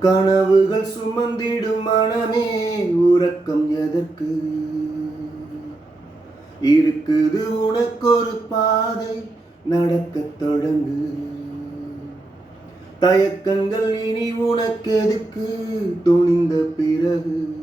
கனவுகள் சுமந்திடும் மனமே உறக்கம் எதற்கு? இருக்குது உனக்கொரு பாதை நடக்கத் தொடங்கு. தயக்கங்கள் இனி உனக்கெதுக்கு துணிந்த பிறகு?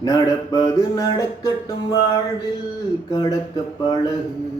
நடப்பது நடக்கட்டும் வாழ்வில் கடக்க பழகு.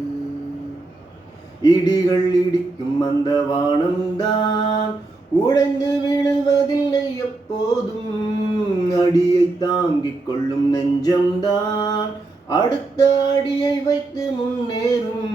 இடிகள் இடிக்கும் அந்த வானம்தான் உடைந்து விழுவதில்லை எப்போதும். அடியை தாங்கிக் கொள்ளும் நெஞ்சம்தான். அடுத்த அடியை வைத்து முன்னேறும்.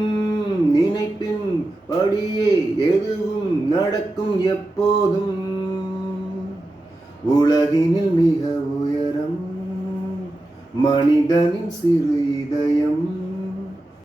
நினைப்பின் படியே எதுவும் நடக்கும் எப்போதும். உலகினில் மிக உயரம். மனிதனின் சிறு இதயம்.